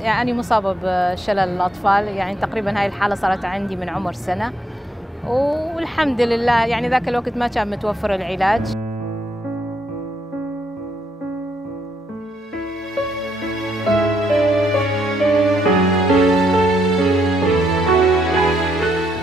يعني مصابة بشلل الأطفال. يعني تقريبا هاي الحالة صارت عندي من عمر سنة. والحمد لله يعني ذاك الوقت ما كان متوفر العلاج.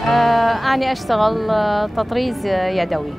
آه، أنا أشتغل آه، تطريز يدوي.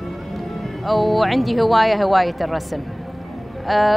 وعندي هواية هواية الرسم. آه،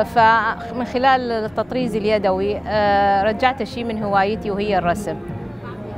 فمن خلال التطريز اليدوي رجعت شيء من هوايتي وهي الرسم.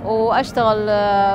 وأشتغل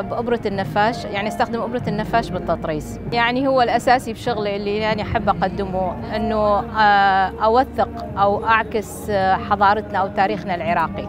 بأبرة النفاش يعني أستخدم أبرة النفاش بالتطريز. يعني هو الأساسي في شغلي اللي يعني أحب أقدمه إنه أوثق أو أعكس حضارتنا أو تاريخنا العراقي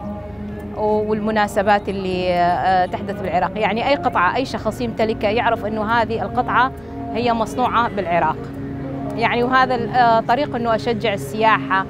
والمناسبات اللي تحدث بالعراق. يعني أي قطعة أي شخص يمتلكها يعرف إنه هذه القطعة هي مصنوعة بالعراق. يعني وهذا طريق إنه أشجع السياحة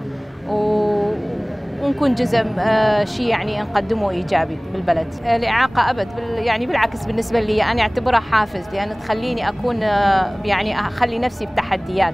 ونكون جزء شيء يعني نقدمه إيجابي بالبلد. الاعاقه أبد يعني بالعكس بالنسبة لي أنا اعتبرها حافز لأن تخليني أكون يعني أخلي نفسي بتحديات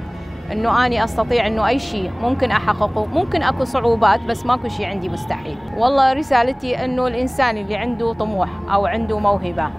إنه أني أستطيع إنه أي شيء ممكن أحققه، ممكن أكو صعوبات بس ماكو شيء عندي مستحيل. والله رسالتي إنه الإنسان اللي عنده طموح أو عنده موهبة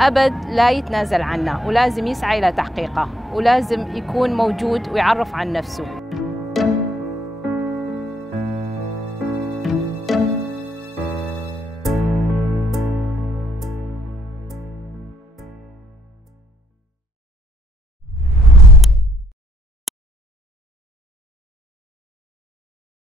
أبد لا يتنازل عنها ولازم يسعى إلى تحقيقه ولازم يكون موجود ويعرف عن نفسه.